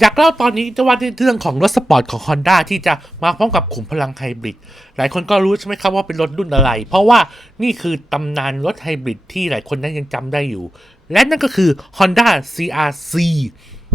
อยากเล่าตอนนี้จะว่าในเรื่องของรถสปอร์ตของ Honda ที่จะมาพร้อมกับขุมพลังไฮบริด หลายคนก็รู้ใช่ไหมครับว่าเป็นรถรุ่นอะไร เพราะว่านี่คือตำนานรถไฮบริดที่หลายคนนั้นยังจำได้อยู่ และนั่นก็คือ Honda CRC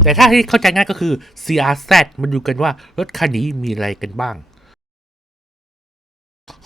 แต่ถ้าให้เข้าใจง่ายก็คือ CRZ มาดูกันว่ารถคันนี้มีอะไรกันบ้าง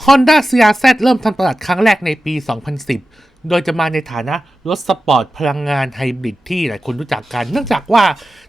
Honda CRZ เริ่มทำตลาดครั้งแรกในปี 2010 โดยจะมาในฐานะรถสปอร์ตพลังงานไฮบริดที่หลายคนรู้จักกัน เนื่องจากว่า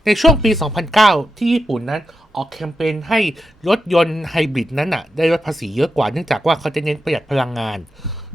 ในช่วงปี 2009 ที่ญี่ปุ่นนั้นออกแคมเปญให้รถยนต์ไฮบริดนั้นน่ะได้ลดภาษีเยอะกว่าเนื่องจากว่าเขาจะเน้นประหยัดพลังงาน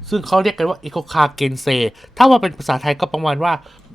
ซึ่งเขาเรียกกันว่า Eco Car g e n s e ถ้าว่าเป็นภาษาไทยก็ประมาณว่า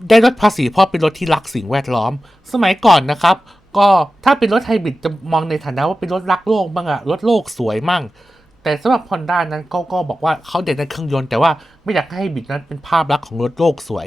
ได้ลดภาษีเพราะเป็นรถที่รักสิ่งแวดล้อม สมัยก่อนนะครับ ก็ถ้าเป็นรถไฮบริดจะมองในฐานะว่าเป็นรถรักโลกบ้างอะรถโลกสวยมั่ง แต่สำหรับ Honda นั้นเขาก็บอกว่าเขาเด่นในเครื่องยนต์แต่ว่าไม่อยากให้บิดนั้นเป็นภาพลักษณ์ของรถโลกสวย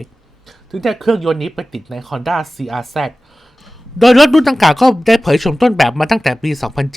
ถึงได้เครื่องยนต์นี้ไปติดใน Honda CRZ โดยรถรุ่นดังกล่าวก็ได้เผยโฉมต้นแบบมาตั้งแต่ปี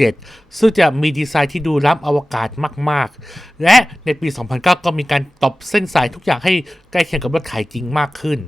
2007 ซึ่งจะมีดีไซน์ที่ดูล้ำอวกาศมาก ๆ และในปี 2009 ก็มีการตบเส้นสายทุกอย่างให้ใกล้เคียงกับรถขายจริงมากขึ้น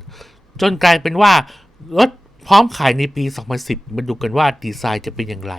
จนกลายเป็นว่ารถพร้อมขายในปี 2010 มาดูกันว่าดีไซน์จะเป็นอย่างไร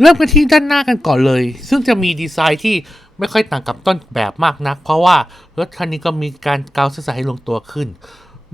เริ่มกันที่ด้านหน้ากันก่อนเลย ซึ่งจะมีดีไซน์ที่ไม่ค่อยต่างกับต้นแบบมากนัก เพราะว่ารถคันนี้ก็มีการกาวเส้นสายให้ลงตัวขึ้น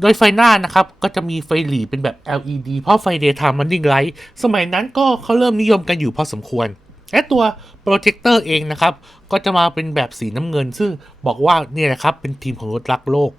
โดยไฟหน้านะครับ ก็จะมีไฟหลีเป็นแบบ LED เพราะไฟ daytime running light สมัยนั้นก็เขาเริ่มนิยมกันอยู่พอสมควรและตัวโปรเจคเตอร์เองนะครับ ก็จะมาเป็นแบบสีน้ำเงิน ซึ่งบอกว่าเนี่ยนะครับเป็นทีมของรถรักโลก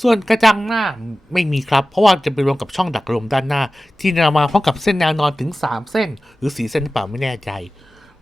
ส่วนกระจังหน้าไม่มีครับ เพราะว่าจะไปรวมกับช่องดักลมด้านหน้า ที่นำมาพร้อมกับเส้นแนวนอนถึง 3 เส้น หรือ 4 เส้นเปล่าไม่แน่ใจ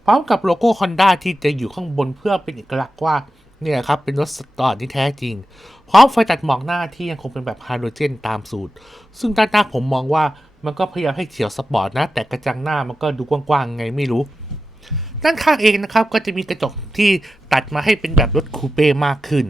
พร้อมกับโลโก้ Honda ที่จะอยู่ข้างบนเพื่อเป็นเอกลักษณ์ว่าเนี่ยครับเป็นรถสปอร์ตที่แท้จริง พร้อมไฟตัดหมอกหน้าที่ยังคงเป็นแบบไฮโดรเจนตามสูตร ซึ่งด้านหน้าผมมองว่ามันก็พยายามให้เขียวสปอร์ตนะ แต่กระจังหน้ามันก็ดูกว้างๆไงไม่รู้ ด้านข้างเองนะครับก็จะมีกระจกที่ตัดมาให้เป็นแบบรถคูเป้มากขึ้น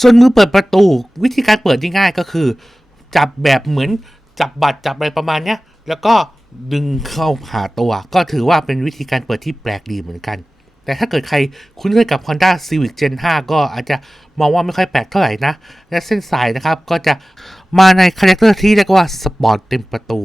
ส่วนมือเปิดประตูวิธีการเปิดที่ง่ายก็คือ จับแบบเหมือนจับบัตรจับอะไรประมาณเนี้ยแล้วก็ดึงเข้าหาตัว ก็ถือว่าเป็นวิธีการเปิดที่แปลกดีเหมือนกัน แต่ถ้าเกิดใครคุ้นเคยกับ Honda Civic Gen 5 ก็อาจจะมองว่าไม่ค่อยแปลกเท่าไหร่นะ และเส้นสายนะครับก็จะมาในคาแรคเตอร์ที่เรียกว่าสปอร์ตเต็มประตู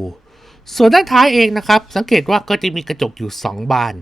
ส่วนด้านท้ายเองนะครับ สังเกตว่าก็จะมีกระจกอยู่ 2 บาน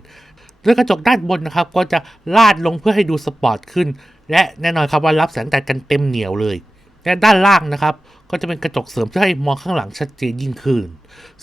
โดยกระจกด้านบนนะครับ ก็จะลาดลงเพื่อให้ดูสปอร์ตขึ้น และแน่นอนครับว่ารับแสงแดดกันเต็มเหนียวเลยและด้านล่างนะครับ ก็จะเป็นกระจกเสริมเพื่อให้มองข้างหลังชัดเจนยิ่งขึ้น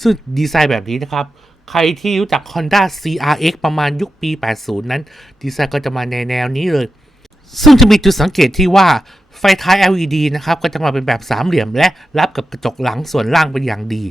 ซึ่งดีไซน์แบบนี้นะครับ ใครที่รู้จัก Honda CRX ประมาณยุคปี 80 นั้น ดีไซน์ก็จะมาในแนวนี้เลย ซึ่งจะมีจุดสังเกตที่ว่าไฟท้าย LED นะครับ ก็จะมาเป็นแบบสามเหลี่ยมและรับกับกระจกหลังส่วนล่างเป็นอย่างดี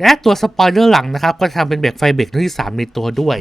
และตัวสปอยเลอร์หลังนะครับ ก็จะทำเป็นแบบไฟเบรกที่ 3 ในตัวด้วย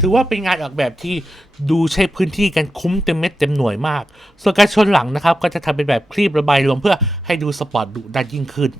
ถือว่าเป็นงานออกแบบที่ดูใช้พื้นที่กันคุ้มเต็มเม็ดเต็มหน่วยมาก ส่วนการชนหลังนะครับ ก็จะทำเป็นแบบคลีบระบายลมเพื่อให้ดูสปอร์ตดุดันยิ่งขึ้น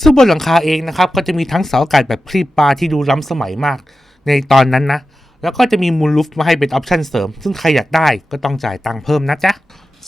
ซึ่งบนหลังคาเองนะครับ ก็จะมีทั้งเสาอากาศแบบคลีบปลาที่ดูล้ำสมัยมาก ในตอนนั้นนะ แล้วก็จะมีมูลลูฟมาให้เป็นออปชั่นเสริม ซึ่งใครอยากได้ก็ต้องจ่ายตังค์เพิ่มนะจ๊ะ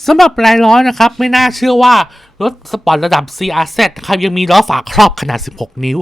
สำหรับลายล้อนะครับ ไม่น่าเชื่อว่ารถสปอร์ตระดับ CRZ ครับยังมีล้อฝาครอบขนาด 16 นิ้ว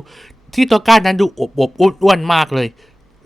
ที่ตัวก้านนั้นดูอวบๆอ้วนๆมากเลย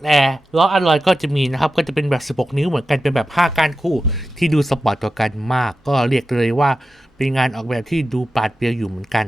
แต่ล้ออลอยก็จะมีนะครับ ก็จะเป็นแบบ 16 นิ้วเหมือนกันเป็นแบบ 5 ก้านคู่ ที่ดูสปอร์ตกว่ากันมาก ก็เรียกเลยว่าเป็นงานออกแบบที่ดูปาดเปรียวอยู่เหมือนกัน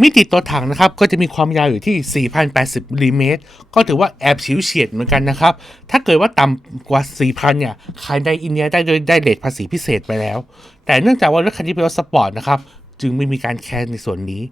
มิติตัวถังนะครับ ก็จะมีความยาวอยู่ที่ 4,080มิลลิเมตรก็ถือว่าแอบฉิวเฉียดเหมือนกันนะครับ ถ้าเกิดว่าต่ำกว่า 4,000 เนี่ย ขายในอินเดียได้โดยได้เลทภาษีพิเศษไปแล้ว แต่เนื่องจากว่ารถคันนี้เป็นรถสปอร์ตนะครับ จึงไม่มีการแคร์ในส่วนนี้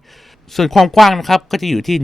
ส่วนความกว้างนะครับก็จะอยู่ที่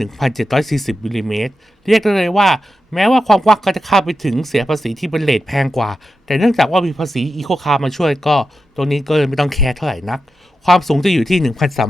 1,740มิลลิเมตรเรียกได้เลยว่า แม้ว่าความกว้างก็จะเข้าไปถึงเสียภาษีที่เป็นเลทแพงกว่า แต่เนื่องจากว่ามีภาษีอีโคคาร์มาช่วยก็ ตรงนี้ก็เลยไม่ต้องแคร์เท่าไหร่นัก ความสูงจะอยู่ที่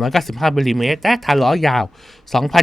1,395มิลลิเมตรและฐานล้อยาว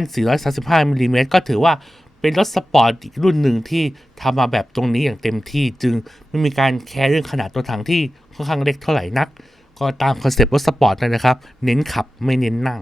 2,435มิลลิเมตรก็ถือว่าเป็นรถสปอร์ตอีกรุ่นหนึ่งที่ทำมาแบบตรงนี้อย่างเต็มที่จึงไม่มีการแคร์เรื่องขนาดตัวถังที่ค่อนข้างเล็กเท่าไหร่นัก ก็ตามคอนเซปต์รถสปอร์ตเลยนะครับ เน้นขับไม่เน้นนั่ง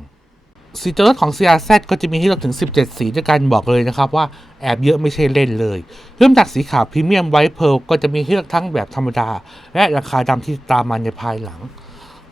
สีตัวรถของ CRZ ก็จะมีให้เลือกถึง 17 สีด้วยกันบอกเลยนะครับว่าแอบเยอะไม่ใช่เล่นเลย เริ่มจากสีขาวพรีเมียมไวท์เพลก็จะมีให้เลือกทั้งแบบธรรมดา และราคาดำที่ตามมาในภายหลัง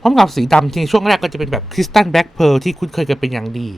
พร้อมกับสีดำที่ช่วงแรกก็จะเป็นแบบคริสตัลแบ็กเพลที่คุ้นเคยกันเป็นอย่างดี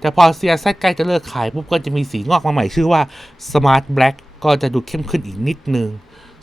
แต่พอ CRZ ใกล้จะเลิกขายปุ๊บก็จะมีสีงอกมาใหม่ชื่อว่า Smart Black ก็จะดูเข้มขึ้นอีกนิดนึง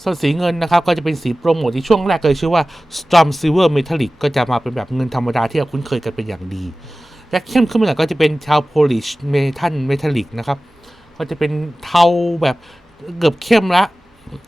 ส่วนสีเงินนะครับก็จะเป็นสีโปรโมทที่ช่วงแรกเลยชื่อว่า Storm Silver Metallic ก็จะมาเป็นแบบเงินธรรมดาที่เราคุ้นเคยกันเป็นอย่างดี และเข้มขึ้นมาหน่อยก็จะเป็นชาวโพลิชเมทัลเมทัลลิกนะครับ ก็จะเป็นเทาแบบเกือบเข้มละ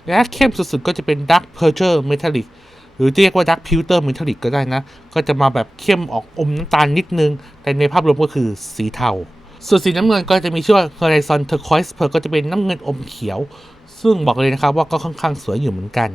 และเข้มสุดๆก็จะเป็น Dark p e r c h e r Metallic หรือเรียกว่า Dark Pewter Metallic ก็ได้นะ ก็จะมาแบบเข้มออกอมน้ำตาลนิดนึง แต่ในภาพรวมก็คือสีเทา ส่วนสีน้ำเงินก็จะมีชื่อว่า Horizon Turquoise Pearl ก็จะเป็นน้ำเงินอมเขียว ซึ่งบอกเลยนะครับว่าก็ค่อนข้างสวยอยู่เหมือนกัน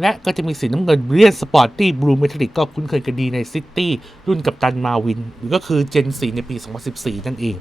และก็จะมีสีน้ำเงินเรียนสปอร์ตที่บลูเมทริกก็คุ้นเคยกันดีในซิตี้รุ่นกับตันมาวิน หรือก็คือเจนสีในปี 2014 นั่นเอง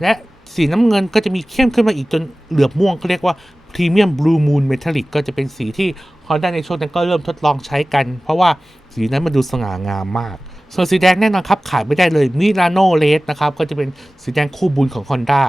และสีน้ำเงินก็จะมีเข้มขึ้นมาอีกจนเหลือบม่วงเขาเรียกว่า Premium Blue Moon Metallic ก็จะเป็นสีที่ Honda ในช่วงนั้นก็เริ่มทดลองใช้กัน เพราะว่าสีนั้นมันดูสง่างามมาก ส่วนสีแดงแน่นอนครับ ขายไม่ได้เลย Milano Red นะครับ ก็จะเป็นสีแดงคู่บุญของ Honda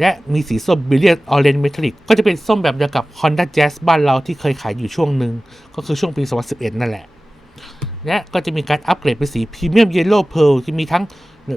และมีสีส้ม Brilliant Orange Metallic ก็จะเป็นส้มแบบเดียวกับ Honda Jazz บ้านเราที่เคยขายอยู่ช่วงหนึ่งก็คือช่วงปี 2011 นั่นแหละและก็จะมีการอัปเกรดเป็นสีพรีเมียมเยลโล่เพลที่มีทั้ง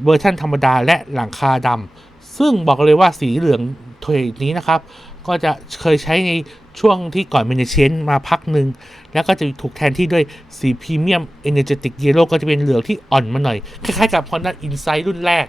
เวอร์ชันธรรมดาและหลังคาดำซึ่งบอกเลยว่าสีเหลืองเทรนี้นะครับ ก็จะเคยใช้ในช่วงที่ก่อนเมนเชนมาพักหนึ่ง แล้วก็จะถูกแทนที่ด้วยสีพรีเมียมเอเน e ติกเยลโล่ก็จะเป็นเหลืองที่อ่อนมาหน่อย คล้ายๆกับ Honda Insight รุ่นแรก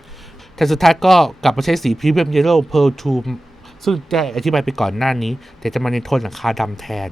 แต่สุดท้ายก็กลับมาใช้สีพรีเมียมเยลโล่เพลทูซึ่งได้อธิบายไปก่อนหน้านี้ แต่จะมาในโทนหลังคาดำแทน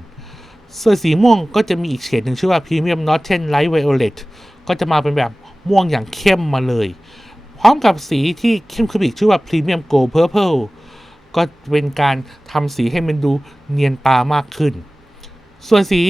ส่วนสีม่วงก็จะมีอีกเฉดหนึ่งชื่อว่า Premium Northern Light Violet ก็จะมาเป็นแบบม่วงอย่างเข้มมาเลย พร้อมกับสีที่เข้มขึ้นอีกชื่อว่า Premium Gold Purple ก็เก็เป็นการทำสีให้มันดูเนียนตามากขึ้น ส่วนสี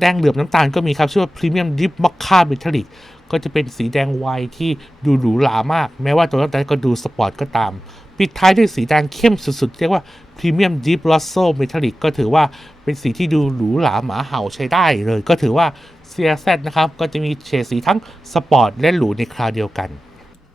แดงเหลือบน้ำตาลก็มีครับชื่อว่า Premium Deep Mocha Metallic ก็จะเป็นสีแดงไวที่ดูหรูหรามาก แม้ว่าตัวนั้นก็ดูสปอร์ตก็ตาม ปิดท้ายด้วยสีแดงเข้มสุดๆ เรียกว่า Premium Deep Rosso Metallic ก็ถือว่าเป็นสีที่ดูหรูหราหมาเห่าใช้ได้เลย ก็ถือว่า CRZ นะครับ ก็จะมีเฉดสีทั้งสปอร์ตและหรูในคราวเดียวกัน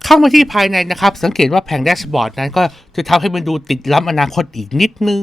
เข้ามาที่ภายในนะครับ สังเกตว่าแผงแดชบอร์ดนั้นก็จะทำให้มันดูติดล้ำอนาคตอีกนิดนึง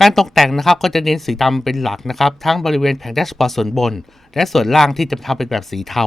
การตกแต่งนะครับก็จะเน้นสีดำเป็นหลักนะครับ ทั้งบริเวณแผงแดชบอร์ดส่วนบน และส่วนล่างที่จะทำเป็นแบบสีเทา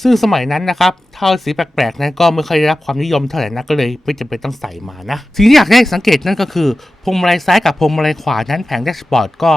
ซึ่งสมัยนั้นนะครับเทาสีแปลกๆนั้นก็ไม่ค่อยได้รับความนิยมเท่าไหร่นักก็เลยไม่จำเป็นต้องใส่มานะสิ่งที่อยากให้สังเกตนั่นก็คือพวงมาลัยซ้ายกับพวงมาลัยขวานั้นแผงแดชบอร์ดก็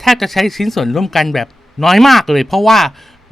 แทบจะใช้ชิ้นส่วนร่วมกันแบบน้อยมากเลย เพราะว่า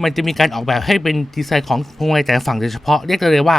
มันจะมีการออกแบบให้เป็นดีไซน์ของพวงมาลัยแต่ฝั่งโดยเฉพาะเรียกเลยว่า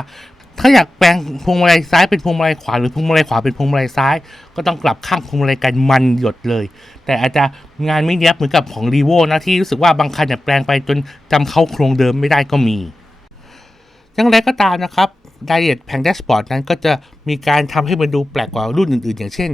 ถ้าอยากแปลงพวงมาลัยซ้ายเป็นพวงมาลัยขวาหรือพวงมาลัยขวาเป็นพวงมาลัยซ้าย ก็ต้องกลับข้างพวงมาลัยกันมันหยดเลย แต่อาจจะงานไม่เนี้ยบเหมือนกับของรีโวนะที่รู้สึกว่าบางคันเนี่ยแปลงไปจนจำเข้าโครงเดิมไม่ได้ก็มีอย่างไรก็ตามนะครับ รายละเอียดแผงแดชบอร์ดนั้นก็จะมีการทำให้มันดูแปลกกว่ารุ่นอื่น ๆ อย่างเช่น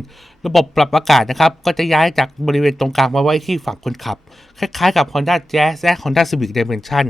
ระบบปรับอากาศนะครับ ก็จะย้ายจากบริเวณตรงกลางมาไว้ที่ฝั่งคนขับ คล้ายๆกับ Honda Jazz และ Honda Civic Dimension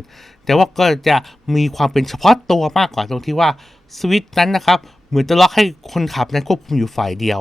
แต่ว่าก็จะมีความเป็นเฉพาะตัวมากกว่าตรงที่ว่าสวิตช์นั้นนะครับ เหมือนจะล็อกให้คนขับนั้นควบคุมอยู่ฝ่ายเดียว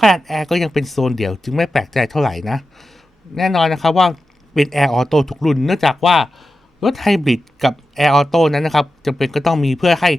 ขนาดแอร์ก็ยังเป็นโซนเดียว จึงไม่แปลกใจเท่าไหร่นะ แน่นอนนะครับว่าเป็นแอร์ออโต้ทุกรุ่น เนื่องจากว่ารถไฮบริดกับแอร์ออโต้นั้นนะครับจำเป็นก็ต้องมีเพื่อให้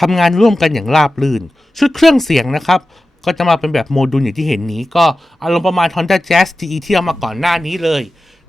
ทำงานร่วมกันอย่างราบรื่น ชุดเครื่องเสียงนะครับ ก็จะมาเป็นแบบโมดูลอย่างที่เห็นนี้ ก็อารมณ์ประมาณ Honda Jazz GE ที่เอามาก่อนหน้านี้เลย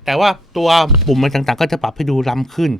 แต่ว่าตัวปุ่มมันต่างๆ ก็จะปรับให้ดูล้ำขึ้น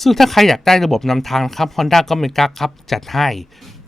ซึ่งถ้าใครอยากได้ระบบนำทางครับ Honda ก็เมกาครับจัดให้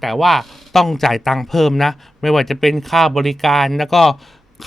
แต่ว่าต้องจ่ายตังค์เพิ่มนะ ไม่ว่าจะเป็นค่าบริการแล้วก็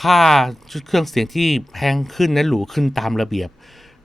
ค่าชุดเครื่องเสียงที่แพงขึ้นและหรูขึ้นตามระเบียบ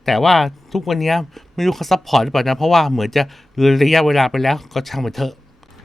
แต่ว่าทุกวันนี้ไม่รู้เขาซัพพอร์ตหรือเปล่านะ เพราะว่าเหมือนจะระยะเวลาไปแล้วก็ช่างมันเถอะ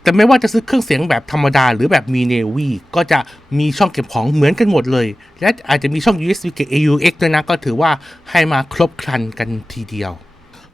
แต่ไม่ว่าจะซื้อเครื่องเสียงแบบธรรมดา หรือแบบมีเนวีก็จะมีช่องเก็บของเหมือนกันหมดเลย และอาจจะมีช่อง USB กับ AUX ด้วยนะ ก็ถือว่าให้มาครบครันกันทีเดียว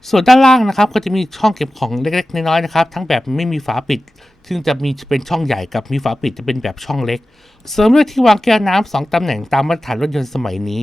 ส่วนด้านล่างนะครับก็จะมีช่องเก็บของเล็กๆน้อยๆนะครับ ทั้งแบบไม่มีฝาปิด ซึ่งจะมีเป็นช่องใหญ่กับมีฝาปิดจะเป็นแบบช่องเล็ก เสริมด้วยที่วางแก้วน้ำสองตำแหน่งตามมาตรฐานรถยนต์สมัยนี้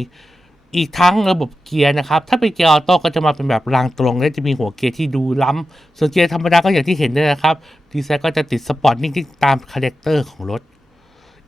อีกทั้งระบบเกียร์นะครับ ถ้าเป็นเกียร์ออโต้ก็จะมาเป็นแบบรางตรง และจะมีหัวเกียร์ที่ดูล้ำส่วนเกียร์ธรรมดาก็อย่างที่เห็นเลยนะครับ ดีไซน์ก็จะติดสปอร์ตนิ่งๆตามคาแรคเตอร์ของรถ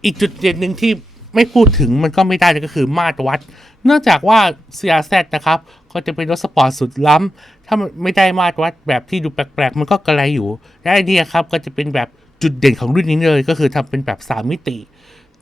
อีกจุดเด่นหนึ่งที่ไม่พูดถึงมันก็ไม่ได้เลยก็คือมาตรวัด เนื่องจากว่า CRZ นะครับ ก็จะเป็นรถสปอร์ตสุดล้ำถ้าไม่ได้มาตรวัดแบบที่ดูแปลกๆ มันก็กระไรอยู่ และไอเนี้ครับก็จะเป็นแบบจุดเด่นของรุ่นนี้เลยก็คือทำเป็นแบบ 3 มิติ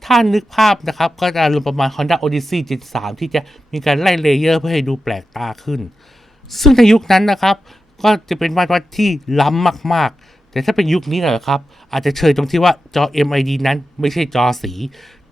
ถ้านึกภาพนะครับ ก็จะรวมประมาณ Honda Odyssey Gen 3ที่จะมีการไล่เลเยอร์เพื่อให้ดูแปลกตาขึ้น ซึ่งในยุคนั้นนะครับ ก็จะเป็นมาตรวัดที่ล้ำมาก ๆ แต่ถ้าเป็นยุคนี้เหรอครับ อาจจะเชยตรงที่ว่าจอ MID นั้นไม่ใช่จอสี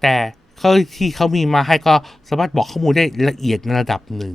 แต่เขาที่เขามีมาให้ก็สามารถบอกข้อมูลได้ละเอียดในระดับหนึ่ง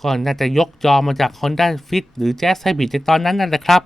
ก็น่าจะยกจอมาจาก Honda Fit หรือ Jazz Hybrid ในตอนนั้นนั่นแหละครับ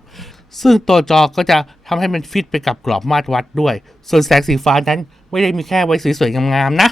ซึ่งตัวจอก็จะทำให้มันฟิตไปกับกรอบมาตรวัดด้วย ส่วนแสงสีฟ้านั้นไม่ได้มีแค่ไว้สวยๆงามๆนะ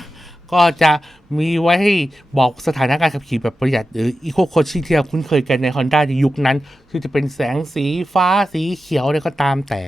ก็จะมีไว้ให้บอกสถานการณ์ขับขี่แบบประหยัดหรือ Eco Coaching ที่เราคุ้นเคยกันใน Honda ในยุคนั้น คือจะเป็นแสงสีฟ้าสีเขียวอะไรก็ตามแต่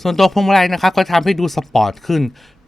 ส่วนตัวพวงมาลัยนะครับก็ทำให้ดูสปอร์ตขึ้น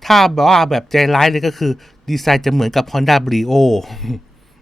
ถ้าแบบว่าแบบใจร้ายเลยก็คือดีไซน์จะเหมือนกับ Honda Brio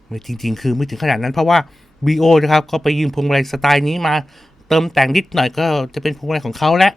ไม่จริง ๆ คือไม่ถึงขนาดนั้นเพราะว่า Brio นะครับก็ไปยืมพวงมาลัยสไตล์นี้มา เติมแต่งนิดหน่อยก็จะเป็นพวงมาลัยของเขาแล้ว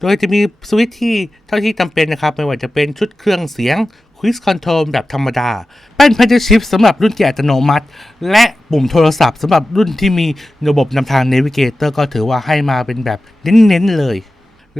โดยจะมีสวิตช์ที่เท่าที่จำเป็นนะครับ ไม่ว่าจะเป็นชุดเครื่องเสียง Quick Control แบบธรรมดา แป้น Paddle Shift สำหรับรุ่นที่อัตโนมัติ และปุ่มโทรศัพท์สำหรับรุ่นที่มีระบบนำทาง Navigator ก็ถือว่าให้มาเป็นแบบเน้นๆเลย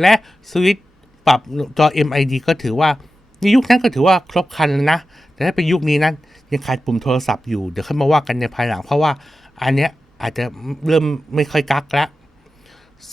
และสวิตช์ปรับจอ MID ก็ถือว่าในยุคนั้นก็ถือว่าครบครันแล้วนะ แต่ถ้าเป็นยุคนี้นั้นยังขาดปุ่มโทรศัพท์อยู่ เดี๋ยวค่อยมาว่ากันในภายหลังเพราะว่าอันเนี้ย อาจจะเริ่มไม่ค่อยกักล้ว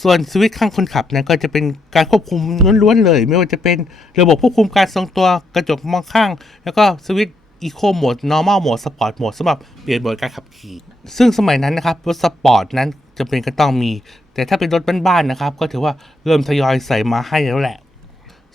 ส่วนสวิตช์ข้างคนขับนั้นก็จะเป็นการควบคุมล้วนๆเลย ไม่ว่าจะเป็นระบบควบคุมการทรงตัวกระจกมองข้าง แล้วก็สวิตช์ Eco Mode Normal Mode Sport Mode สำหรับเปลี่ยนโหมดการขับขี่ซึ่งสมัยนั้นนะครับรถสปอร์ตนั้นจำเป็นก็ต้องมี แต่ถ้าเป็นรถบ้านๆนะครับ ก็ถือว่าเริ่มทยอยใส่มาให้แล้วแหละ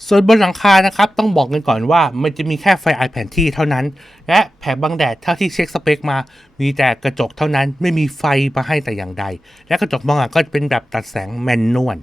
ส่วนบนหลังคานะครับต้องบอกกันก่อนว่ามันจะมีแค่ไฟไอแผนที่เท่านั้น และแผงบังแดดเท่าที่เช็คสเปคมา มีแต่กระจกเท่านั้นไม่มีไฟมาให้แต่อย่างใด และกระจกมองหลังก็เป็นแบบตัดแสงแมนนวล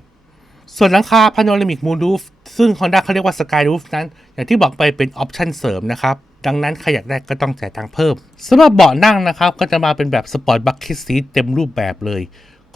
ส่วนหลังคา Panoramic Moonroof ซึ่ง Honda เขาเรียกว่า Sky Roof นั้น อย่างที่บอกไปเป็นออปชั่นเสริมนะครับ ดังนั้นใครอยากได้ก็ต้องจ่ายตังค์เพิ่มสำหรับเบาะนั่งนะครับ ก็จะมาเป็นแบบ Sport Bucket Seat เต็มรูปแบบเลย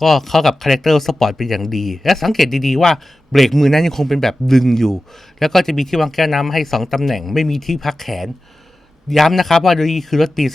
ก็เข้ากับคาแรคเตอร์สปอร์ตเป็นอย่างดี และสังเกตดีๆว่าเบรกมือนั้นยังคงเป็นแบบดึงอยู่ แล้วก็จะมีที่วางแก้วน้ำให้ 2ตำแหน่งไม่มีที่พักแขน ย้ำนะครับว่านี่คือรถปี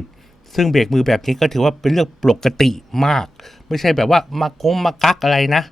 2010 ซึ่งเบรกมือแบบนี้ก็ถือว่าเป็นเรื่องปกติมาก ไม่ใช่แบบว่ามาโกงมากักอะไรนะ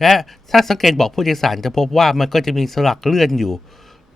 และถ้าสังเกตบอกผู้โดยสารจะพบว่ามันก็จะมีสลักเลื่อนอยู่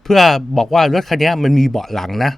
เพื่อบอกว่ารถคันนี้มันมีเบาะหลังนะ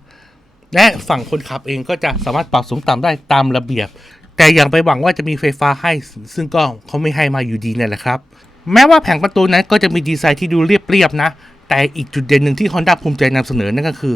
และฝั่งคนขับเองก็จะสามารถปรับสูงต่ำได้ตามระเบียบ แต่อย่างไปหวังว่าจะมีไฟฟ้าให้ซึ่งก็เขาไม่ให้มาอยู่ดีเนี่ยแหละครับ แม้ว่าแผงประตูนั้นก็จะมีดีไซน์ที่ดูเรียบๆนะ แต่อีกจุดเด่นหนึ่งที่ Honda ภูมิใจนำเสนอนั่นก็คือ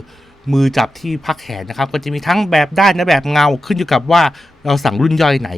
มือจับที่พักแขนนะครับ ก็จะมีทั้งแบบด้านและแบบเงาขึ้นอยู่กับว่าเราสั่งรุ่นย่อยไหน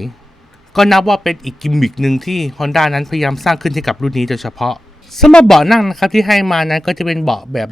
ก็นับว่าเป็นอีกกิมมิกหนึ่งที่ Honda นั้นพยายามสร้างขึ้นให้กับรุ่นนี้โดยเฉพาะสำหรับเบาะนั่งนะครับที่ให้มานั้นก็จะเป็นเบาะแบบ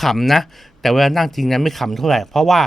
ขำๆนะ แต่เวลานั่งจริงนั้นไม่ขำเท่าไหร่เพราะว่า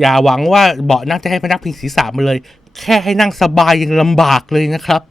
อย่าหวังว่าเบาะนั่งจะให้พนักพิงศีรษะมาเลย แค่ให้นั่งสบายยังลำบากเลยนะครับ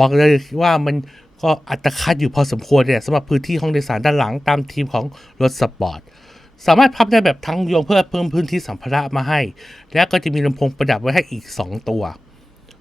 บอกเลยว่ามันก็อัตคัดอยู่พอสมควรเนี่ยสำหรับพื้นที่ห้องโดยสารด้านหลังตามทีมของรถสปอร์ตสามารถพับได้แบบทั้งยวงเพื่อเพิ่มพื้นที่สัมภาระมาให้ และก็จะมีลำโพงประดับไว้ให้อีก 2 ตัว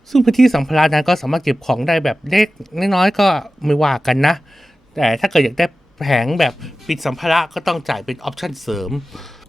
ซึ่งพื้นที่สัมภาระนั้นก็สามารถเก็บของได้แบบเล็กน้อยก็ไม่ว่ากันนะ แต่ถ้าเกิดอยากได้แผงแบบปิดสัมภาระก็ต้องจ่ายเป็นออปชั่นเสริม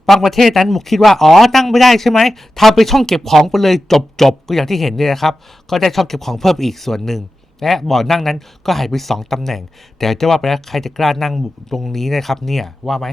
บางประเทศนั้นมุกคิดว่า อ๋อ ตั้งไม่ได้ใช่ไหมทำไปช่องเก็บของไปเลยจบจบก็อย่างที่เห็นเนี่ยนะครับ ก็ได้ช่องเก็บของเพิ่มอีกส่วนหนึ่ง และบาะนั่งนั้นก็หายไป 2ตำแหน่ง แต่จะว่าไปแล้วใครจะกล้านั่งตรงนี้นะครับเนี่ยว่าไหม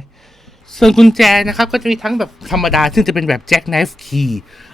ส่วนกุญแจนะครับ ก็จะมีทั้งแบบธรรมดา ซึ่งจะเป็นแบบ Jack Knife Key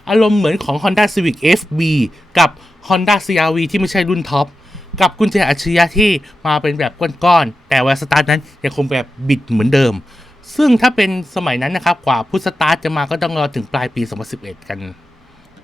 อารมณ์เหมือนของ Honda Civic FB กับ Honda CRV ที่ไม่ใช่รุ่นท็อปกับกุญแจอัจฉริยะที่มาเป็นแบบก้อนๆแต่วลาสตาร์ทนั้นยังคงแบบบิดเหมือนเดิม ซึ่งถ้าเป็นสมัยนั้นนะครับกว่าพุทสตาร์จะมาก็ต้องรอถึงปลายปี 2011 กัน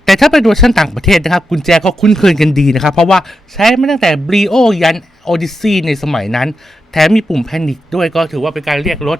แต่ถ้าเป็นเวอร์ชันต่างประเทศนะครับ กุญแจก็คุ้นเคยกันดีนะครับ เพราะว่าใช้มาตั้งแต่บรีโอยันโอดิซีในสมัยนั้น แถมมีปุ่มแพนิคด้วยก็ถือว่าเป็นการเรียกรถ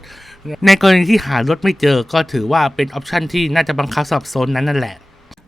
ในกรณีที่หารถไม่เจอก็ถือว่าเป็นออปชันที่น่าจะบังคับสำหรับโซนนั้นนั่นแหละ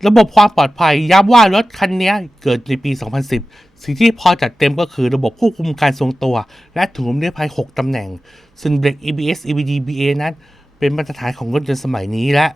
ระบบความปลอดภัยย้ำว่ารถคันนี้เกิดในปี 2010 สิ่งที่พอจัดเต็มก็คือระบบควบคุมการทรงตัว และถุงนิรภัย 6 ตำแหน่ง ซึ่งเบรก ABS EBD BA นั้น เป็นมาตรฐานของรถยนต์สมัยนี้และ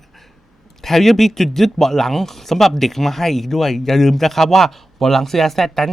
แถมยังมีจุดยึดเบาะหลังสำหรับเด็กมาให้อีกด้วย อย่าลืมนะครับว่าเบาะหลัง CRZ นั้น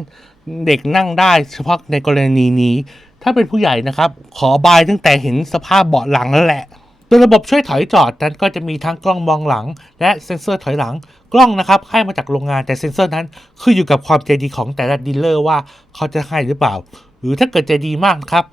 เด็กนั่งได้เฉพาะในกรณีนี้ ถ้าเป็นผู้ใหญ่นะครับ ขอบายตั้งแต่เห็นสภาพเบาะหลังแล้วแหละ โดยระบบช่วยถอยจอดนั้นก็จะมีทั้งกล้องมองหลัง และเซ็นเซอร์ถอยหลัง กล้องนะครับให้มาจากโรงงานแต่เซ็นเซอร์นั้นขึ้นอยู่กับความใจดีของแต่ละดีลเลอร์ว่าเขาจะให้หรือเปล่า หรือถ้าเกิดใจดีมากครับ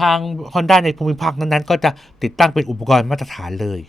ทาง Honda ในภูมิภาคนั้นๆ ก็จะติดตั้งเป็นอุปกรณ์มาตรฐานเลย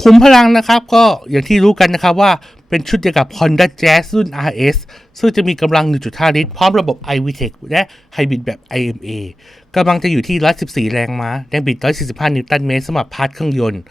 ขุมพลังนะครับก็อย่างที่รู้กันนะครับว่าเป็นชุดเดียวกับ Honda Jazz รุ่น RS ซึ่งจะมีกำลัง 1.5 ลิตร พร้อมระบบ iVTEC และไฮบริดแบบ IMA กำลังจะอยู่ที่ 114 แรงม้าแรงบิด 145 นิวตันเมตรสำหรับพาร์ทเครื่องยนต์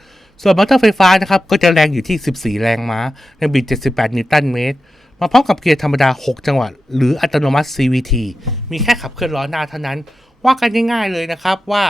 ส่วนมอเตอร์ไฟฟ้านะครับก็จะแรงอยู่ที่ 14 แรงม้าแรงบิด 78 นิวตันเมตร มาพร้อมกับเกียร์ธรรมดา 6 จังหวะหรืออัตโนมัติ CVT มีแค่ขับเคลื่อนล้อหน้าเท่านั้น ว่ากันง่ายๆเลยนะครับว่า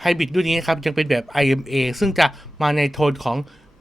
ไฮบริดรุ่นนี้ครับยังเป็นแบบ IMA ซึ่งจะมาในโทนของ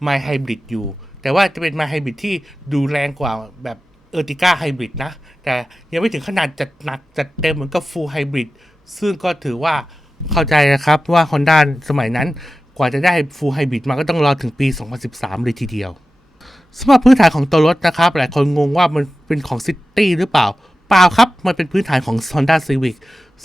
My Hybrid อยู่ แต่ว่าจะเป็น My Hybrid ที่ดูแรงกว่าแบบเออร์ติก้าไฮบริดนะ แต่ยังไม่ถึงขนาดจัดหนักจัดเต็มเหมือนกับ Full Hybrid ซึ่งก็ถือว่าเข้าใจนะครับว่า Honda สมัยนั้นกว่าจะได้ Full Hybrid มาก็ต้องรอถึงปี 2013 เลยทีเดียวสำหรับพื้นฐานของตัวรถนะครับ หลายคนงงว่ามันเป็นของซิตี้หรือเปล่า เปล่าครับ มันเป็นพื้นฐานของ Honda Civic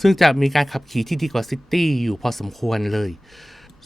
ซึ่งจะมีการขับขี่ที่ดีกว่าซิตี้อยู่พอสมควรเลย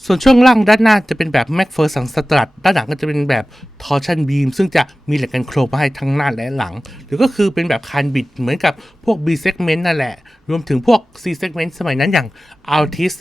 ส่วนช่วงล่างด้านหน้าจะเป็นแบบ m a c p h e r s o n s t r u t ด้านหลังก็จะเป็นแบบ Torsion Beam ซึ่งจะมีเหล็กกันโครงมาให้ทั้งหน้าและหลัง หรือก็คือเป็นแบบคานบิดเหมือนกับพวก B segment นั่นแหละ รวมถึงพวก C segment สมัยนั้นอย่าง Altis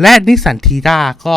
และ Nissan Tida ก็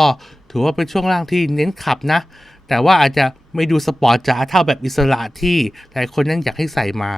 ถือว่าเป็นช่วงล่างที่เน้นขับนะ แต่ว่าอาจจะไม่ดูสปอร์ตจ๋าเท่าแบบอิสระที่หลายคนนั้นอยากให้ใส่มา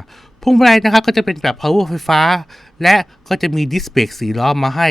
พุ่งมาลัยนะครับก็จะเป็นแบบ power ไฟฟ้า และก็จะมีดิสเบรกสีล้อมาให้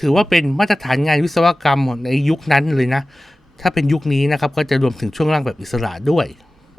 ถือว่าเป็นมาตรฐานงานวิศวกรรมในยุคนั้นเลยนะ ถ้าเป็นยุคนี้นะครับก็จะรวมถึงช่วงล่างแบบอิสระด้วย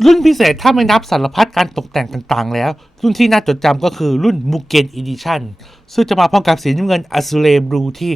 รุ่นพิเศษถ้าไม่นับสารพัดการตกแต่งต่างๆ แล้ว รุ่นที่น่าจดจำก็คือรุ่น Mugen Edition ซึ่งจะมาพร้อมกับสีน้ำเงิน Azure Blue ที่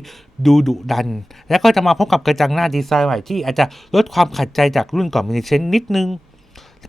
ดูดุดัน และก็จะมาพร้อมกับกระจังหน้าดีไซน์ใหม่ที่อาจจะลดความขัดใจจากรุ่นก่อนมินิเชนนิดนึง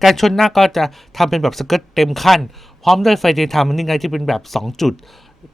การชนหน้าก็จะทำเป็นแบบสเกิร์ตเต็มขั้น พร้อมด้วยไฟเดย์ไทม์มันนี่ไงที่เป็นแบบ 2 จุด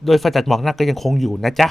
โดยไฟตัดหมอกหน้าก็ยังคงอยู่นะจ๊ะ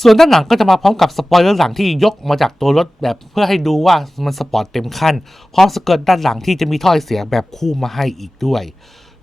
ส่วนด้านหลังก็จะมาพร้อมกับสปอยเลอร์หลังที่ยกมาจากตัวรถแบบเพื่อให้ดูว่ามันสปอร์ตเต็มขั้น พร้อมสเกิร์ตด้านหลังที่จะมีถ้อยเสียงแบบคู่มาให้อีกด้วย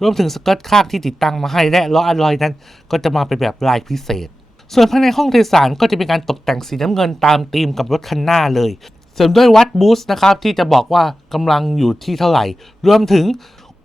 รวมถึงสเกิร์ตข้างที่ติดตั้งมาให้และล้ออะลอยนั้น ก็จะมาเป็นแบบลายพิเศษ ส่วนภายในห้องโดยสารก็จะเป็นการตกแต่งสีน้ำเงินตามธีมกับรถคันหน้าเลย เสริมด้วยวัดบูสต์นะครับที่จะบอกว่ากำลังอยู่ที่เท่าไหร่ รวมถึง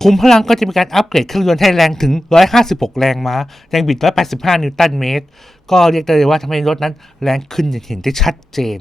ขุมพลังก็จะมีการอัปเกรดเครื่องยนต์ให้แรงถึง 156 แรงม้า แรงบิด 185 นิวตันเมตร ก็เรียกได้เลยว่าทำให้รถนั้นแรงขึ้นอย่างเห็นได้ชัดเจน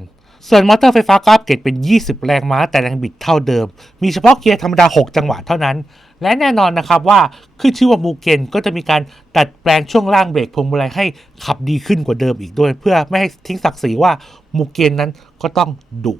ส่วนมอเตอร์ไฟฟ้าก็อัปเกรดเป็น 20 แรงม้าแต่แรงบิดเท่าเดิม มีเฉพาะเกียร์ธรรมดา 6 จังหวะเท่านั้น และแน่นอนนะครับว่าขึ้นชื่อว่ามูเกนก็จะมีการตัดแปลงช่วงล่างเบรกพวงมาลัยให้ขับดีขึ้นกว่าเดิมอีกด้วย เพื่อไม่ให้ทิ้งศักดิ์ศรีว่ามูเกนนั้นก็ต้องดุ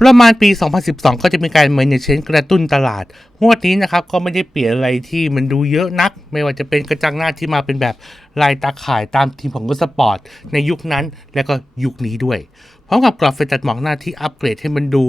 ประมาณปี 2012 ก็จะมีการเหมือนเช่นกระตุ้นตลาดงวดนี้นะครับก็ไม่ได้เปลี่ยนอะไรที่มันดูเยอะนัก ไม่ว่าจะเป็นกระจังหน้าที่มาเป็นแบบลายตาข่ายตามทีมของรถสปอร์ตในยุคนั้นและก็ยุคนี้ด้วยพร้อมกับกรอบไฟตัดหมอกหน้าที่อัปเกรดให้มันดู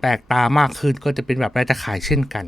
แปลกตามากขึ้นก็จะเป็นแบบลายตาข่ายเช่นกัน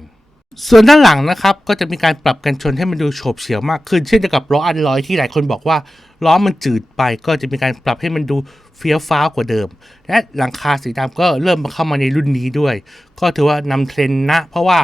ส่วนด้านหลังนะครับก็จะมีการปรับกันชนให้มันดูโฉบเฉี่ยวมากขึ้น เช่นเดียวกับล้ออันลอยที่หลายคนบอกว่าล้อมันจืดไปก็จะมีการปรับให้มันดู เฟี้ยวฟ้าวกว่าเดิม และหลังคาสีดำก็เริ่มมาเข้ามาในรุ่นนี้ด้วย ก็ถือว่านำเทรนด์นะ เพราะว่า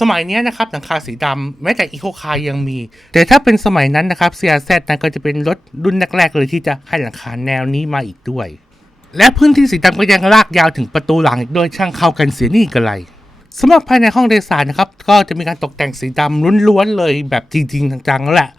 สมัยนี้นะครับหลังคาสีดำแม้แต่อีโคคายังมี แต่ถ้าเป็นสมัยนั้นนะครับ CRZ นั้นก็จะเป็นรถรุ่นแรกๆเลยที่จะให้หลังคาแนวนี้มาอีกด้วย และพื้นที่สีดำก็ยังลากยาวถึงประตูหลังอีกด้วยช่างเข้ากันเสียนี่กันไรสำหรับภายในห้องโดยสารนะครับ ก็จะมีการตกแต่งสีดำล้วนๆเลยแบบจริงๆจังๆแล้วแหละ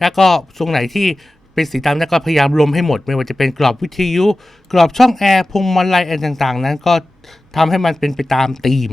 แล้วก็ช่วงไหนที่ เป็นสีดำแล้วก็พยายามรวมให้หมด ไม่ว่าจะเป็นกรอบวิทยุ กรอบช่องแอร์พวงมาลัยอะไรต่างๆ นั้นก็ทำให้มันเป็นไปตามธีม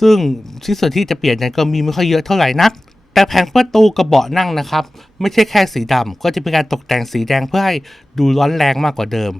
ซึ่งชิ้นส่วนที่จะเปลี่ยนนั้นก็มีไม่ค่อยเยอะเท่าไหร่นัก แต่แผงประตูกับเบาะนั่งนะครับ ไม่ใช่แค่สีดำก็จะเป็นการตกแต่งสีแดงเพื่อให้ดูร้อนแรงมากกว่าเดิม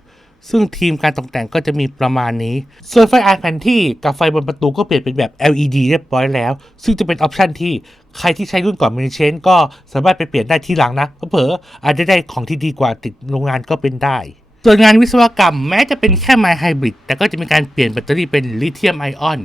ซึ่งทีมการตกแต่งก็จะมีประมาณนี้ ส่วนไฟอาร์แผนที่กับไฟบนประตูก็เปลี่ยนเป็นแบบ LED เรียบร้อยแล้ว ซึ่งจะเป็นออปชันที่ใครที่ใช้รุ่นก่อนมินิเชนก็สามารถไปเปลี่ยนได้ที่หลังนะเผลออาจจะได้ของที่ดีกว่าติดโรงงานก็เป็นได้ส่วนงานวิศวกรรมแม้จะเป็นแค่ไมล์ไฮบริดแต่ก็จะมีการเปลี่ยนแบตเตอรี่เป็นลิเธียมไอออน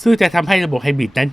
ซึ่งจะทำให้ระบบไฮบริดนั้น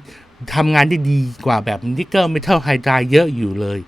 ทำงานได้ดีกว่าแบบนิกเกิลเมทัลไฮดรายเยอะอยู่เลย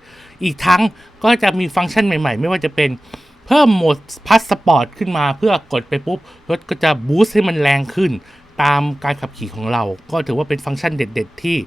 อีกทั้งก็จะมีฟังก์ชันใหม่ๆ ไม่ว่าจะเป็น เพิ่มโหมดพัสสปอร์ตขึ้นมาเพื่อกดไปปุ๊บรถก็จะบูสต์ให้มันแรงขึ้น ตามการขับขี่ของเรา ก็ถือว่าเป็นฟังก์ชันเด็ด ๆ ที่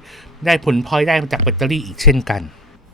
ได้ผลพลอยได้มาจากแบตเตอรี่อีกเช่นกัน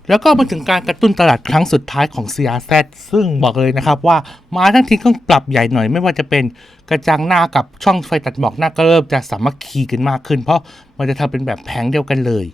แล้วก็มาถึงการกระตุ้นตลาดครั้งสุดท้ายของ CRZ ซึ่งบอกเลยนะครับว่ามาทั้งทีต้องปรับใหญ่หน่อยไม่ว่าจะเป็นกระจังหน้ากับช่องไฟตัดหมอกหน้าก็เริ่มจะสามัคคีกันมากขึ้น เพราะมันจะทำเป็นแบบแผงเดียวกันเลย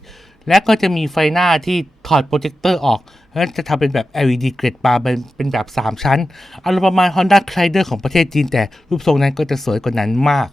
และก็จะมีไฟหน้าที่ถอดโปรเจคเตอร์ออก แล้วจะทำเป็นแบบ LED เกรดบาร์เป็นเป็นแบบ 3 ชั้นอารมณ์ประมาณ Honda c r i d e r ของประเทศจีนแต่รูปทรงนั้นก็จะสวยกว่านั้นมาก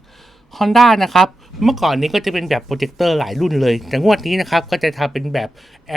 Honda นะครับ เมื่อก่อนนี้ก็จะเป็นแบบโปรเจคเตอร์หลายรุ่นเลย แต่งวดนี้นะครับ ก็จะทำเป็นแบบ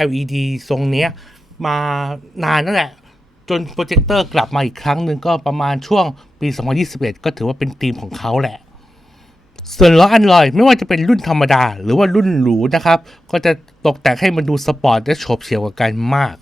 LED ทรงเนี้ยมานานนั่นแหละ จนโปรเจคเตอร์กลับมาอีกครั้งหนึ่งก็ประมาณช่วงปี 2021 ก็ถือว่าเป็นธีมของเขาแหละ ส่วนล้ออันลอยไม่ว่าจะเป็นรุ่นธรรมดา หรือว่ารุ่นหรูนะครับ ก็จะตกแต่งให้มันดูสปอร์ตและโฉบเฉี่ยวกว่ากันมาก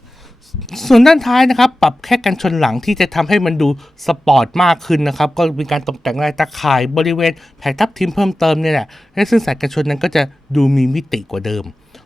ส่วนด้านท้ายนะครับ ปรับแค่กันชนหลังที่จะทำให้มันดูสปอร์ตมากขึ้นนะครับ ก็มีการตกแต่งลายตะข่ายบริเวณแผงทับทิมเพิ่มเติมเนี่ยแหละและซึ่งสายกันชนนั้นก็จะดูมีมิติกว่าเดิม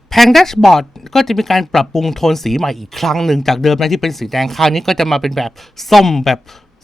แผงแดชบอร์ดก็จะมีการปรับปรุงโทนสีใหม่อีกครั้งหนึ่งจากเดิมนะที่เป็นสีแดงคราวนี้ก็จะมาเป็นแบบส้มแบบ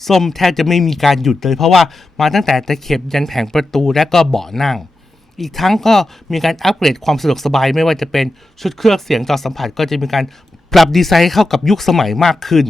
ส้มแทบจะไม่มีการหยุดเลย เพราะว่ามาตั้งแต่ตะเข็บยันแผงประตูและก็เบาะนั่งอีกทั้งก็มีการอัปเกรดความสะดวกสบายไม่ว่าจะเป็นชุดเครื่องเสียงต่อสัมผัสก็จะมีการ ปรับดีไซน์ให้เข้ากับยุคสมัยมากขึ้น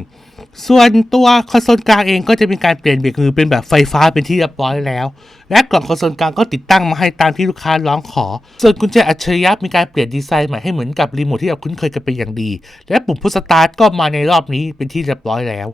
ส่วนตัวคอนโซลกลางเองก็จะมีการเปลี่ยนเบรกมือเป็นแบบไฟฟ้าเป็นที่เรียบร้อยแล้ว และกล่องคอนโซลกลางก็ติดตั้งมาให้ตามที่ลูกค้าร้องขอ ส่วนกุญแจอัจฉริยะมีการเปลี่ยนดีไซน์ใหม่ให้เหมือนกับรีโมทที่เราคุ้นเคยกันเป็นอย่างดี และปุ่มพุชสตาร์ทก็มาในรอบนี้เป็นที่เรียบร้อยแล้ว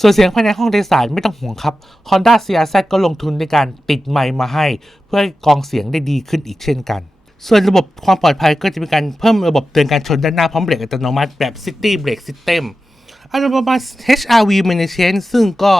ส่วนเสียงภายในห้องโดยสารไม่ต้องห่วงครับ Honda CRZ ก็ลงทุนในการติดไมค์มาให้ เพื่อกองเสียงได้ดีขึ้นอีกเช่นกัน ส่วนระบบความปลอดภัยก็จะมีการเพิ่มระบบเตือนการชนด้านหน้าพร้อมเบรกอัตโนมัติแบบ City Brake System อารมณ์ประมาณ HRV Management ซึ่งก็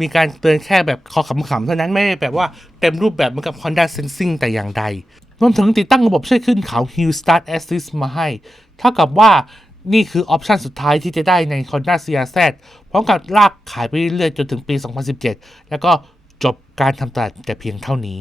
มีการเตือนแค่แบบคอขำๆเท่านั้นไม่ได้แบบว่าเต็มรูปแบบเหมือนกับ Honda Sensing แต่อย่างใด รวมถึงติดตั้งระบบช่วยขึ้นเขา Hill Start Assist มาให้ เท่ากับว่านี่คือออปชันสุดท้ายที่จะได้ใน Honda CRZ พร้อมกับลากขายไปเรื่อยๆจนถึงปี 2017 แล้วก็จบการทำตลาดแต่เพียงเท่านี้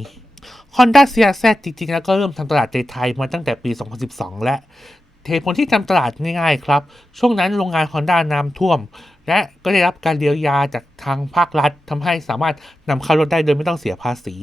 Honda CRZ จริงๆ แล้วก็เริ่มทำตลาดในไทยมาตั้งแต่ปี 2012 และเหตุผลที่ทำตลาดง่ายๆครับ ช่วงนั้นโรงงาน Honda น้ำท่วม และก็ได้รับการเยียวยาจากทางภาครัฐทำให้สามารถนำเข้ารถได้โดยไม่ต้องเสียภาษี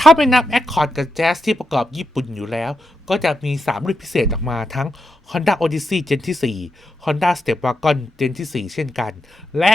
ถ้าเป็นนับ Accord กับ Jazz ที่ประกอบญี่ปุ่นอยู่แล้ว ก็จะมี 3 รุ่นพิเศษออกมาทั้ง Honda Odyssey Gen ที่ 4 Honda Stepwagon Gen ที่ 4 เช่นกัน และ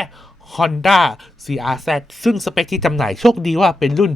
Honda CRZ ซึ่งสเปคที่จำหน่ายโชคดีว่าเป็นรุ่น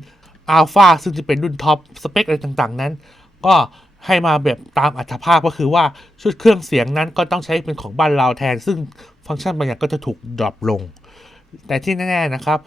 Alpha ซึ่งจะเป็นรุ่นท็อปสเปคอะไรต่างๆ นั้น ก็ให้มาแบบตามอัตภาพก็คือว่าชุดเครื่องเสียงนั้นก็ต้องใช้เป็นของบ้านเราแทน ซึ่งฟังก์ชันบางอย่างก็จะถูกดรอปลง แต่ที่แน่ๆนะครับ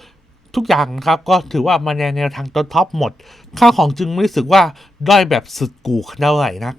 ทุกอย่างครับก็ถือว่ามาในแนวทางต้นท็อปหมดค่าของจึงไม่รู้สึกว่าด้อยแบบสุดกูเท่าไหร่นัก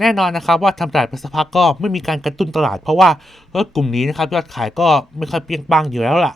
แน่นอนนะครับว่าทำตลาดไปสักพักก็ไม่มีการกระตุ้นตลาด เพราะว่ารถกลุ่มนี้นะครับยอดขายก็ไม่ค่อยเปี้ยงปังอยู่แล้วล่ะ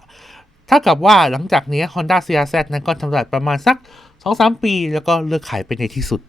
ถ้ากับว่าหลังจากนี้ Honda CRZ นั้นก็ทำตลาดประมาณสัก 2-3 ปี แล้วก็เลิกขายไปในที่สุด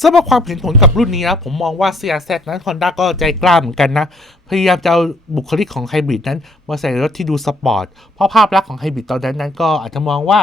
สำหรับความเห็นผลกับรุ่นนี้นะ ผมมองว่า CRZ นั้น Honda ก็ใจกล้าเหมือนกันนะ พยายามจะเอาบุคลิกของไฮบริดนั้น มาใส่รถที่ดูสปอร์ต เพราะภาพลักษณ์ของไฮบริดตอนนั้นนั้นก็อาจจะมองว่า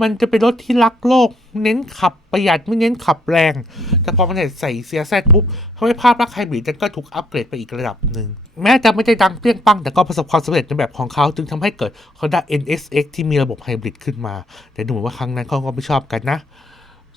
มันจะเป็นรถที่รักโลก เน้นขับประหยัดไม่เน้นขับแรง แต่พอมันใส่ CRZ ปุ๊บทำให้ภาพลักษณ์ไฮบริดก็ถูกอัปเกรดไปอีกระดับหนึ่ง แม้จะไม่ได้ดังเปรี้ยงปังแต่ก็ประสบความสำเร็จในแบบของเขา จึงทำให้เกิด Honda NSX ที่มีระบบไฮบริดขึ้นมา แต่ดูเหมือนว่าครั้งนั้นเขาก็ไม่ชอบกันนะ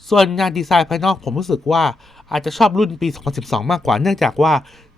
ส่วนงานดีไซน์ภายนอกผมรู้สึกว่าอาจจะชอบรุ่นปี 2012 มากกว่าเนื่องจากว่า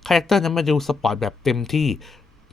คาแรคเตอร์นั้นมันดูสปอร์ตแบบเต็มที่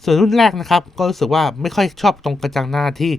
ส่วนรุ่นแรกนะครับก็รู้สึกว่าไม่ค่อยชอบตรงกระจังหน้าที่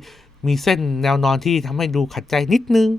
มีเส้นแนวนอนที่ทำให้ดูขัดใจนิดนึง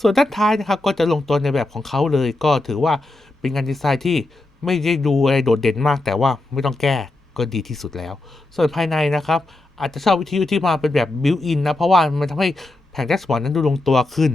ส่วนด้านท้ายนะครับก็จะลงตัวในแบบของเขาเลย ก็ถือว่าเป็นงานดีไซน์ที่ไม่ได้ดูอะไรโดดเด่นมาก แต่ว่าไม่ต้องแก้ก็ดีที่สุดแล้ว ส่วนภายในนะครับ อาจจะชอบวิธีที่มาเป็นแบบบิวอินนะเพราะว่ามันทำให้แผงแดชบอร์ดนั้นดูลงตัวขึ้น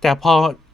แต่พอ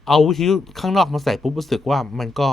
เอาวิทยุข้างนอกมาใส่ปุ๊บรู้สึกว่ามันก็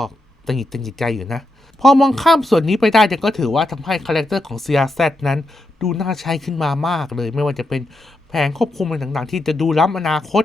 ตังหิดตังหิดใจอยู่นะพอมองข้ามส่วนนี้ไปได้ก็ถือว่าทำให้คาแรคเตอร์ของ CRZ นั้น ดูน่าใช้ขึ้นมามากเลย ไม่ว่าจะเป็น แผงควบคุมอะไรต่างๆ ที่จะดูล้ำอนาคต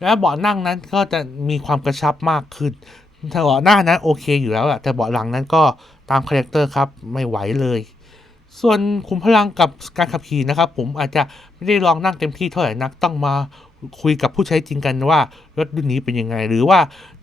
และเบาะนั่งนั้นก็จะมีความกระชับมากขึ้นถ้าเบาะหน้านั้นโอเคอยู่แล้วแหละแต่เบาะหลังนั้นก็ตามคาแรคเตอร์ครับไม่ไหวเลย ส่วนขุมพลังกับการขับขี่นะครับ ผมอาจจะไม่ได้ลองนั่งเต็มที่เท่าไหร่นักต้องมาคุยกับผู้ใช้จริงกันว่ารถรุ่นนี้เป็นยังไง หรือว่า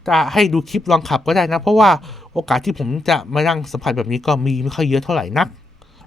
จะให้ดูคลิปลองขับก็ได้นะ เพราะว่าโอกาสที่ผมจะมานั่งสัมผัสแบบนี้ก็มีไม่ค่อยเยอะเท่าไหร่นัก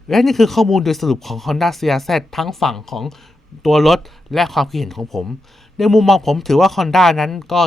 และนี่คือข้อมูลโดยสรุปของ Honda CRZ ทั้งฝั่งของ ตัวรถและความคิดเห็นของผม ในมุมมองผมถือว่า Honda นั้นก็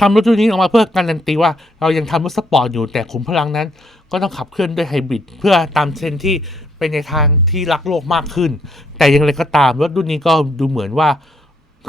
ทำรถรุ่นนี้ออกมาเพื่อการันตีว่าเรายังทำรถสปอร์ตอยู่แต่ขุมพลังนั้น ก็ต้องขับเคลื่อนด้วยไฮบริดเพื่อตามเทรนที่เป็นในทางที่รักโลกมากขึ้น แต่อย่างไรก็ตามรถรุ่นนี้ก็ดูเหมือนว่า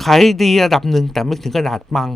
ขายดีระดับหนึ่งแต่ไม่ถึงขนาดมัง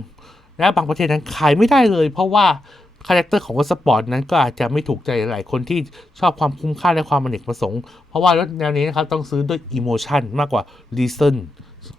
และบางประเทศนั้นขายไม่ได้เลย เพราะว่า คาแรคเตอร์ของรถสปอร์ตนั้นก็อาจจะไม่ถูกใจหลายคนที่ชอบความคุ้มค่าและความอเนกประสงค์ เพราะว่ารถแนวนี้นะครับต้องซื้อด้วยอิโมชันมากกว่ารีเซน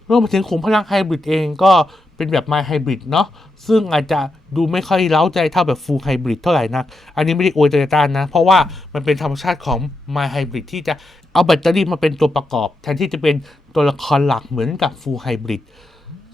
รวมไปถึงขุมพลังไฮบริดเองก็เป็นแบบ My Hybrid เนาะซึ่งอาจจะดูไม่ค่อยเล้าใจเท่าแบบ Full Hybrid เท่าไหร่นัก อันนี้ไม่ได้อวยโตโยต้านะ เพราะว่ามันเป็นธรรมชาติของ My Hybrid ที่จะเอาแบตเตอรี่มาเป็นตัวประกอบ แทนที่จะเป็นตัวละครหลักเหมือนกับ Full Hybrid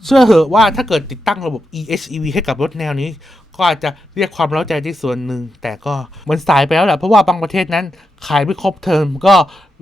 เชื่อเหอะว่าถ้าเกิดติดตั้งระบบ EHEV ให้กับรถแนวนี้ ก็อาจจะเรียกความเร้าใจได้ส่วนหนึ่ง แต่ก็มันสายไปแล้วแหละเพราะว่าบางประเทศนั้นขายไม่ครบเทอมก็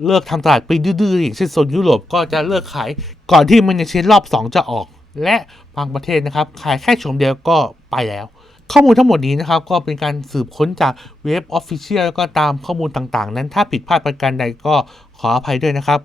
เลิกทำตลาดไปดื้อๆอย่างเช่นโซนยุโรปก็จะเลิกขายก่อนที่มันจะเชนรอบ 2 จะออก และบางประเทศนะครับ ขายแค่ชมเดียวก็ไปแล้ว ข้อมูลทั้งหมดนี้นะครับ ก็เป็นการสืบค้นจากเว็บออฟฟิเชียลแล้วก็ตามข้อมูลต่างๆ นั้นถ้าผิดพลาดประการใดก็ขออภัยด้วยนะครับ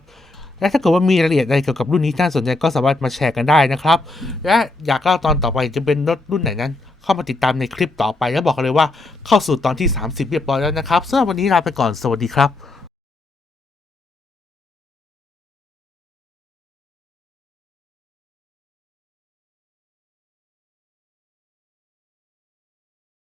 และถ้าเกิดว่ามีรายละเอียดอะไรเกี่ยวกับรุ่นนี้น่าสนใจก็สามารถมาแชร์กันได้นะครับ และอยากเล่าตอนต่อไปจะเป็นรถรุ่นไหนนั้น เข้ามาติดตามในคลิปต่อไป แล้วบอกเลยว่าเข้าสู่ตอนที่ 30 เรียบร้อยแล้วนะครับสำหรับวันนี้ลาไปก่อนสวัสดีครับ